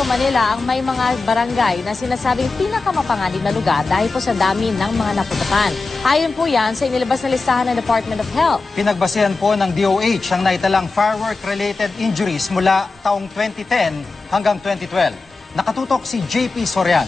Metro Manila ang may mga barangay na sinasabing pinakamapanganib na lugar dahil po sa dami ng mga naputukan. Ayon po yan sa inilabas na listahan ng Department of Health. Pinagbasehan po ng DOH ang naitalang firework-related injuries mula taong 2010 hanggang 2012. Nakatutok si JP Sorian.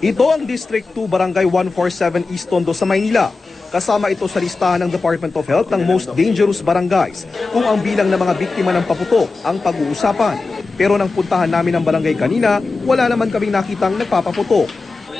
Ito ang District 2 Barangay 147 East Tondo sa Maynila. Kasama ito sa listahan ng Department of Health ng most dangerous barangays kung ang bilang ng mga biktima ng paputok ang pag-uusapan. Pero nang puntahan namin ang barangay kanina, wala naman kaming nakitang nagpapaputok.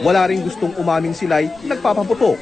Wala rin gustong umamin sila'y nagpapaputok.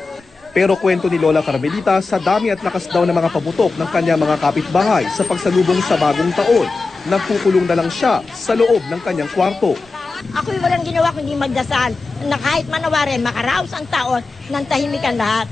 Pero kwento ni Lola Carmelita sa dami at lakas daw ng mga paputok ng kanyang mga kapitbahay sa pagsalubong sa bagong taon, nagkukulong na lang siya sa loob ng kanyang kwarto. Ako'y walang ginawa kundi magdasal na kahit manawarin, makaraos ang taon ng tahimikan lahat.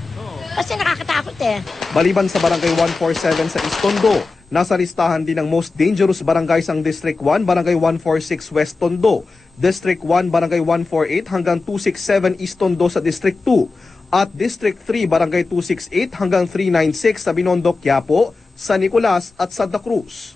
Kasi nakakatakot eh. Maliban sa Barangay 147 sa Istondo, nasa listahan din ng most dangerous barangays ang District 1, Barangay 146 West Tondo, District 1, Barangay 148 hanggang 267 East sa District 2, at District 3, Barangay 268 hanggang 396 sa Binondo, Quiapo, San Nicolas at Santa Cruz.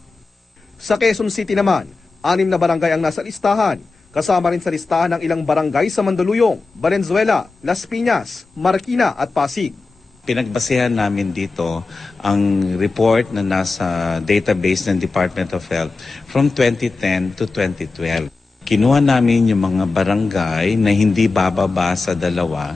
Sa Quezon City naman, anim na barangay ang nasa listahan. Kasama rin sa listahan ng ilang barangay sa Mandaluyong, Valenzuela, Las Piñas, Marikina at Pasig. Pinagbasehan namin dito ang report na nasa database ng Department of Health from 2010 to 2012. Kinuha namin yung mga barangay na hindi bababa sa dalawa,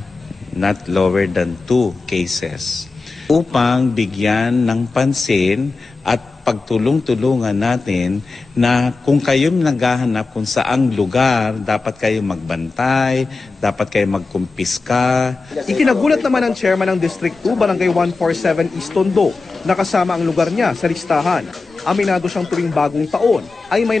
not lower than two cases, upang bigyan ng pansin at pagtulong-tulungan natin na kung kayo naghahanap kung saang lugar, dapat kayo magbantay, dapat kayo magkumpiska, Ikinagulat naman ng chairman ng District 2, Barangay 147 East Tondo, na ang lugar niya sa listahan. Aminado siyang tuwing bagong taon ay may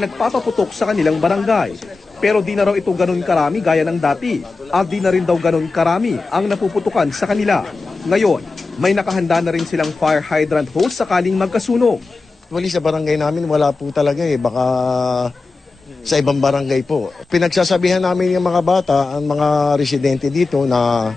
nagpapaputok sa kanilang barangay. Pero di na raw ito ganun karami gaya ng dati at di na rin daw ganun karami ang napuputukan sa kanila. Ngayon, may nakahanda na rin silang fire hydrant hose sakaling magkasunog. Actually sa barangay namin wala po talaga eh. Baka sa ibang barangay po. Pinagsasabihan namin yung mga bata, ang mga residente dito na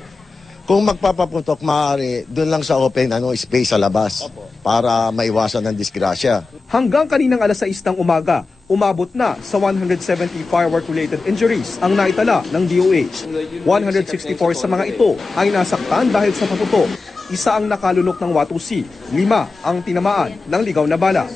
kung magpapaputok, maaari doon lang sa open ano, space sa labas para maiwasan ng disgrasya. Hanggang kaninang alas 6 ng umaga, umabot na sa 170 firework-related injuries ang naitala ng DOH. 164 sa mga ito ay nasaktan dahil sa paputok. Isa ang nakalunok ng watusi, lima ang tinamaan ng ligaw na bala.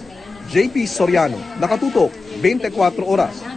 JP Soriano, nakatutok, 24 oras.